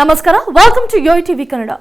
ನಮಸ್ಕಾರ welcome to Yo TV Kannada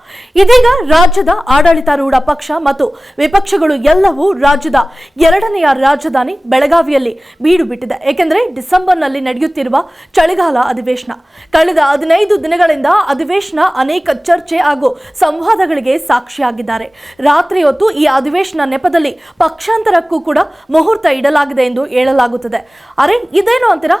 ಇದೀಗ ರಾಜ್ಯದ ಆಡಳಿತಾರೂಢ ಪಕ್ಷ ಮತ್ತು ವಿಪಕ್ಷಗಳು ಎಲ್ಲವೂ ರಾಜ್ಯದ ಎರಡನೆಯ ರಾಜಧಾನಿ ಬೆಳಗಾವಿಯಲ್ಲಿ ಬೀಡು ಬಿಟ್ಟಿದೆ. ಏಕೆಂದರೆ ಡಿಸೆಂಬರ್ನಲ್ಲಿ ನಡೆಯುತ್ತಿರುವ ಚಳಿಗಾಲ ಅಧಿವೇಶನ. ಕಳೆದ ಹದಿನೈದು ದಿನಗಳಿಂದ ಅಧಿವೇಶನ ಅನೇಕ ಚರ್ಚೆ ಹಾಗೂ ಸಂವಾದಗಳಿಗೆ ಸಾಕ್ಷಿಯಾಗಿದ್ದಾರೆ. ರಾತ್ರಿ ಹೊತ್ತು ಈ ಅಧಿವೇಶನ ನೆಪದಲ್ಲಿ ಪಕ್ಷಾಂತರಕ್ಕೂ ಕೂಡ ಮುಹೂರ್ತ ಇಡಲಾಗಿದೆ ಎಂದು ಹೇಳಲಾಗುತ್ತದೆ. ಅರೆ, ಇದೇನು ಅಂತೀರಾ?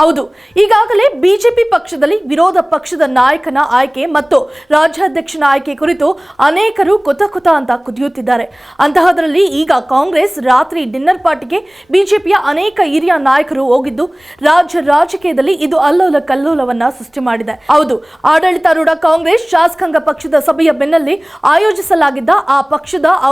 ಹೌದು, ಈಗಾಗಲೇ ಬಿಜೆಪಿ ಪಕ್ಷದಲ್ಲಿ ವಿರೋಧ ಪಕ್ಷದ ನಾಯಕನ ಆಯ್ಕೆ ಮತ್ತು ರಾಜ್ಯಾಧ್ಯಕ್ಷನ ಆಯ್ಕೆ ಕುರಿತು ಅನೇಕರು ಕುತ ಕುತ ಅಂತ ಕುದಿಯುತ್ತಿದ್ದಾರೆ. ಅಂತಹದರಲ್ಲಿ ಈಗ ಕಾಂಗ್ರೆಸ್ ರಾತ್ರಿ ಡಿನ್ನರ್ ಪಾರ್ಟಿಗೆ ಬಿಜೆಪಿಯ ಅನೇಕ ಹಿರಿಯ ನಾಯಕರು ಹೋಗಿದ್ದು, ರಾಜ್ಯ ರಾಜಕೀಯದಲ್ಲಿ ಇದು ಅಲ್ಲೋಲ ಕಲ್ಲೋಲವನ್ನ ಸೃಷ್ಟಿ ಮಾಡಿದೆ. ಹೌದು, ಆಡಳಿತಾರೂಢ ಕಾಂಗ್ರೆಸ್ ಶಾಸಕಾಂಗ ಪಕ್ಷದ ಸಭೆಯ ಬೆನ್ನಲ್ಲಿ ಆಯೋಜಿಸಲಾಗಿದ್ದ ಆ ಪಕ್ಷದ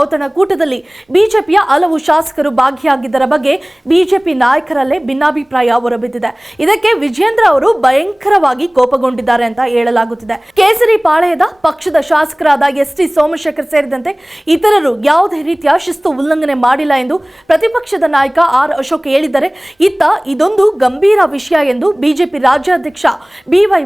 ಔತಣಕೂಟದಲ್ಲಿ ಬಿಜೆಪಿಯ ಹಲವು ಶಾಸಕರು ಭಾಗಿಯಾಗಿದ್ದರ ಬಗ್ಗೆ ಬಿಜೆಪಿ ನಾಯಕರಲ್ಲೇ ಭಿನ್ನಾಭಿಪ್ರಾಯ ಹೊರಬಿದ್ದಿದೆ. ಇದಕ್ಕೆ ವಿಜೇಂದ್ರ ಅವರು ಭಯಂಕರವಾಗಿ ಕೋಪಗೊಂಡಿದ್ದಾರೆ ಅಂತ ಹೇಳಲಾಗುತ್ತಿದೆ. ಕೇಸರಿ ಪಾಳೆಯದ ಪಕ್ಷದ ಶಾಸಕರಾದ ಎಸ್ ಟಿ ಸೋಮಶೇಖರ್ ಸೇರಿದಂತೆ ಇತರರು ಯಾವುದೇ ರೀತಿಯ ಶಿಸ್ತು ಉಲ್ಲಂಘನೆ ಮಾಡಿಲ್ಲ ಎಂದು ಪ್ರತಿಪಕ್ಷದ ನಾಯಕ ಆರ್ ಅಶೋಕ್ ಹೇಳಿದ್ದಾರೆ. ಇತ್ತ ಇದೊಂದು ಗಂಭೀರ ವಿಷಯ ಎಂದು ಬಿಜೆಪಿ ರಾಜ್ಯಾಧ್ಯಕ್ಷ ಬಿವೈ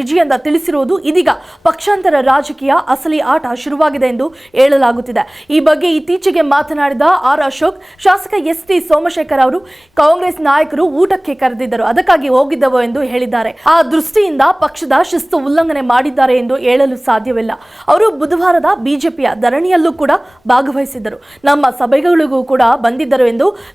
ವಿಜಯಂದ ತಿಳಿಸಿರುವುದು ಇದೀಗ ಪಕ್ಷಾಂತರ ರಾಜಕೀಯ ಅಸಲಿ ಆಟ ಶುರುವಾಗಿದೆ ಎಂದು ಹೇಳಲಾಗುತ್ತಿದೆ. ಈ ಬಗ್ಗೆ ಇತ್ತೀಚೆಗೆ ಮಾತನಾಡಿದ ಆರ್ ಅಶೋಕ್, ಶಾಸಕ ಎಸ್ ಟಿ ಸೋಮಶೇಖರ್ ಅವರು ಕಾಂಗ್ರೆಸ್ ನಾಯಕರು ಊಟಕ್ಕೆ ಕರೆದಿದ್ದರು, ಅದಕ್ಕಾಗಿ ಹೋಗಿದ್ದವು ಎಂದು ಹೇಳಿದ್ದಾರೆ. ಆ ದೃಷ್ಟಿಯಿಂದ ಪಕ್ಷದ ಶಿಸ್ತು ಉಲ್ಲಂಘನೆ ಮಾಡಿದ್ದಾರೆ ಎಂದು ಹೇಳಲು ಸಾಧ್ಯವಿಲ್ಲ. ಅವರು ಬುಧವಾರದ ಬಿಜೆಪಿಯ ಧರಣಿಯಲ್ಲೂ ಕೂಡ ಭಾಗವಹಿಸಿದ್ದರು. ನಮ್ಮ ಸಭೆಗಳಿಗೂ ಕೂಡ ಬಂದಿದ್ದರು ಎಂದು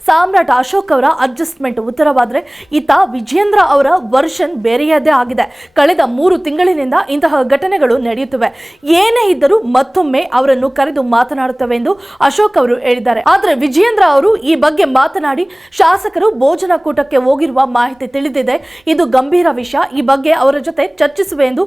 ಸಾಮ್ರಾಟ್ ಅಶೋಕ್ ಅವರ ಅಡ್ಜಸ್ಟ್ಮೆಂಟ್ ಉತ್ತರವಾದರೆ, ಈತ ವಿಜೇಂದ್ರ ಅವರ ವರ್ಷನ್ ಬೇರೆಯದೇ ಆಗಿದೆ. ಕಳೆದ ಮೂರು ತಿಂಗಳಿನಿಂದ ಇಂತಹ ಘಟನೆಗಳು ನಡೆಯುತ್ತಿವೆ. ಏನೇ ಇದ್ದರೂ ಮತ್ತೊಮ್ಮೆ ಅವರನ್ನು ಕರೆದು ಮಾತನಾಡುತ್ತವೆ ಎಂದು ಅಶೋಕ್ ಅವರು ಹೇಳಿದ್ದಾರೆ. ಆದರೆ ವಿಜೇಂದ್ರ ಅವರು ಈ ಬಗ್ಗೆ ಮಾತನಾಡಿ, ಶಾಸಕರು ಭೋಜನ ಕೂಟಕ್ಕೆ ಹೋಗಿರುವ ಮಾಹಿತಿ ತಿಳಿದಿದೆ. ಇದು ಗಂಭೀರ ವಿಷಯ. ಈ ಬಗ್ಗೆ ಅವರ ಜೊತೆ ಚರ್ಚಿಸುವೆ ಎಂದು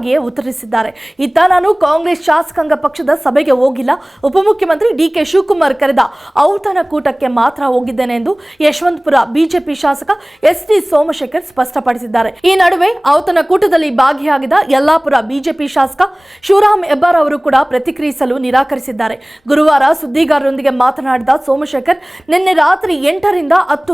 ಖಾರವಾಗಿಯೇ ಉತ್ತರಿಸಿದ್ದಾರೆ. ಇತ್ತ ನಾನು ಕಾಂಗ್ರೆಸ್ ಶಾಸಕಾಂಗ ಪಕ್ಷದ ಸಭೆಗೆ ಹೋಗಿಲ್ಲ. ಉಪಮುಖ್ಯಮಂತ್ರಿ ಡಿ ಕೆ ಶಿವಕುಮಾರ್ ಕರೆದ ಔತಣ ಕೂಟಕ್ಕೆ ಮಾತ್ರ ಹೋಗಿದ್ದೇನೆ ಎಂದು ಯಶವಂತಪುರ ಬಿಜೆಪಿ ಶಾಸಕ ಎಸ್ ಟಿ ಸೋಮಶೇಖರ್ ಸ್ಪಷ್ಟಪಡಿಸಿದ್ದಾರೆ. ಈ ನಡುವೆ ಔತಣ ಕೂಟದಲ್ಲಿ ಭಾಗಿಯಾಗಿದ್ದ ಯಲ್ಲಾಪುರ ಬಿಜೆಪಿ ಶಾಸಕ ಶಿವರಾಮ್ ಹೆಬ್ಬಾರ್ ಅವರು ಕೂಡ ಪ್ರತಿಕ್ರಿಯಿಸಲು ನಿರಾಕರಿಸಿದ್ದಾರೆ. ಗುರುವಾರ ಸುದ್ದಿಗಾರರೊಂದಿಗೆ ಮಾತನಾಡಿದ ಸೋಮಶೇಖರ್, ನಿನ್ನೆ ರಾತ್ರಿ ಎಂಟರಿಂದ ಹತ್ತು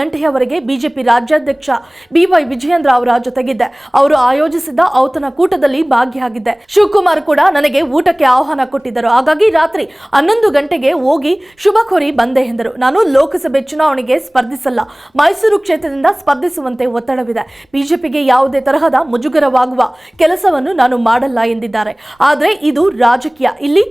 ಗಂಟೆಯವರೆಗೆ ಬಿಜೆಪಿ ರಾಜ್ಯಾಧ್ಯಕ್ಷ ಬಿವೈ ವಿಜಯೇಂದ್ರ ಅವರ ಜೊತೆಗಿದ್ದೆ. ಅವರು ಆಯೋಜಿಸಿದ್ದ ಔತಣ ಕೂಟದಲ್ಲಿ ಭಾಗಿಯಾಗಿದ್ದೆ. ಶಿವಕುಮಾರ್ ಕೂಡ ನನಗೆ ಊಟಕ್ಕೆ ಆಹ್ವಾನ ಕೊಟ್ಟಿದ್ದರು. ಹಾಗಾಗಿ ರಾತ್ರಿ ಹನ್ನೊಂದು ಗಂಟೆಗೆ ಹೋಗಿ ಶುಭ ಕೋರಿ ಬಂದೆ ಎಂದರು. ನಾನು ಲೋಕಸಭೆ ಚುನಾವಣೆಗೆ ಸ್ಪರ್ಧಿಸಲ್ಲ. ಮೈಸೂರು ಕ್ಷೇತ್ರದಿಂದ ಸ್ಪರ್ಧಿಸುವಂತೆ ಒತ್ತಡವಿದೆ. ಬಿಜೆಪಿಗೆ ಯಾವುದೇ ತರಹದ ಮುಜುಗರವಾಗುವ ಕೆಲಸವನ್ನು ನಾನು ಮಾಡಲ್ಲ ಎಂದಿದ್ದಾರೆ. ಆದರೆ ಇದು ರಾಜಕೀಯ. ಇಲ್ಲಿ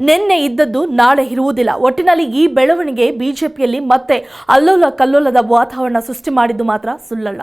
ನಿನ್ನೆ ಇದ್ದದ್ದು ನಾಳೆ ಇರುವುದಿಲ್ಲ. ಒಟ್ಟಿನಲ್ಲಿ ಈ ಬೆಳವಣಿಗೆ ಬಿಜೆಪಿಯಲ್ಲಿ ಮತ್ತೆ ಅಲ್ಲೋಲ ಕಲ್ಲೋಲದ ವಾತಾವರಣ ಸೃಷ್ಟಿ ಮಾಡಿದ್ದು ಮಾತ್ರ ಸುಳ್ಳಲ್ಲ.